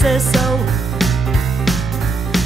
says so.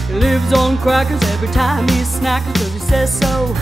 He lives on crackers every time he snackers, cause he says so.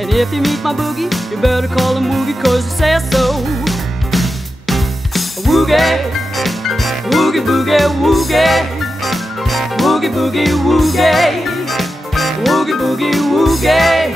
And if you meet my boogie, you better call him Woogie, cause he says so. Woogie, Woogie Boogie, Woogie, Woogie Boogie, Woogie, Woogie Boogie, Woogie,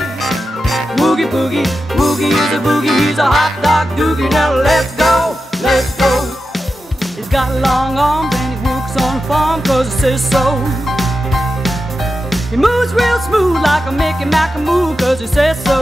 Woogie Boogie, Woogie is a boogie, he's a hot dog doogie, now let's go long arms and he works on a farm cause he says so. He moves real smooth like a Mickey Mac move cause he says so.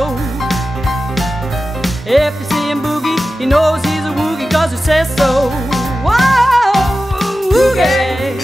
If you see him boogie, he knows he's a woogie cause he says so. Whoa, woogie,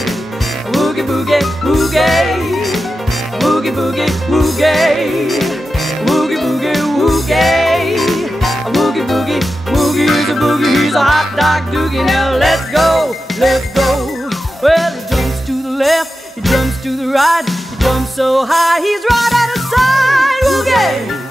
woogie boogie, woogie, woogie boogie, woogie dog doogie. Now let's go, let's go. Well, he jumps to the left, he jumps to the right, he jumps so high, he's right out of sight. Woogie.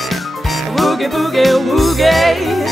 Woogie boogie woogie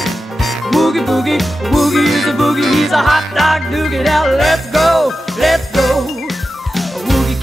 Woogie boogie Woogie is a boogie He's a hot dog doogie Now let's go Let's go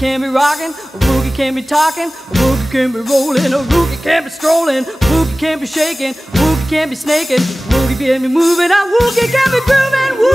can be rocking A woogie can be talking A woogie can be rolling A woogie can be strolling A woogie can be shaking A woogie can be snaking A woogie can be moving A woogie can be grooving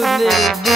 good little